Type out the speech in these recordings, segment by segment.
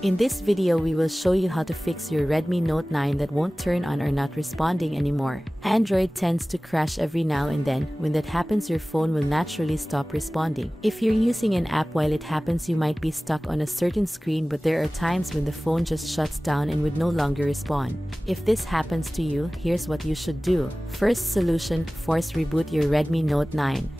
In this video we will show you how to fix your Redmi Note 9 that won't turn on or not responding anymore. Android tends to crash every now and then, when that happens your phone will naturally stop responding. If you're using an app while it happens you might be stuck on a certain screen but there are times when the phone just shuts down and would no longer respond. If this happens to you, here's what you should do. First solution, force reboot your Redmi Note 9.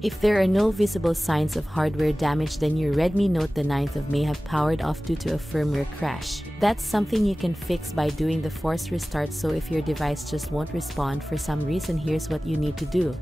If there are no visible signs of hardware damage then your Redmi Note the 9th of may have powered off due to a firmware crash. That's something you can fix by doing the force restart so if your device just won't respond for some reason here's what you need to do.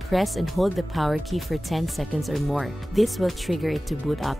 Press and hold the power key for 10 seconds or more. This will trigger it to boot up.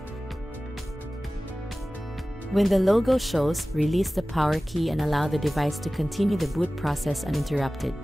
When the logo shows, release the power key and allow the device to continue the boot process uninterrupted.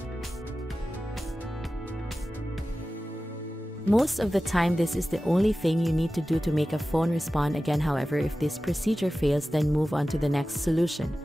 Most of the time this is the only thing you need to do to make a phone respond again however if this procedure fails then move on to the next solution.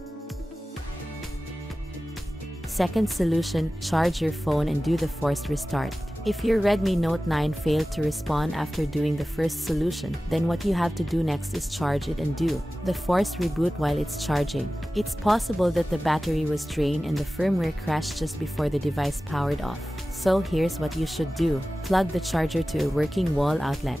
Second solution, charge your phone and do the forced restart. If your Redmi Note 9 failed to respond after doing the first solution, then what you have to do next is charge it and do the forced reboot while it's charging. It's possible that the battery was drained and the firmware crashed just before the device powered off. So here's what you should do. Plug the charger to a working wall outlet.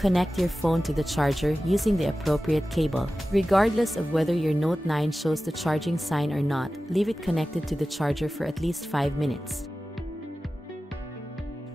Connect your phone to the charger using the appropriate cable. Regardless of whether your Note 9 shows the charging sign or not, leave it connected to the charger for at least 5 minutes.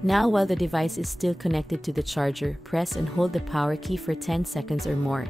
Now while the device is still connected to the charger, press and hold the power key for 10 seconds or more.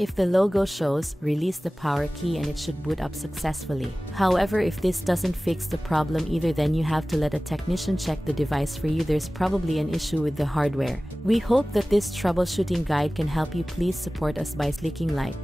If the logo shows, release the power key and it should boot up successfully. However, if this doesn't fix the problem either then you have to let a technician check the device for you there's probably an issue with the hardware. We hope that this troubleshooting guide can help you please support us by clicking like,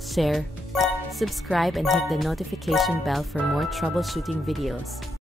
share, subscribe and hit the notification bell for more troubleshooting videos.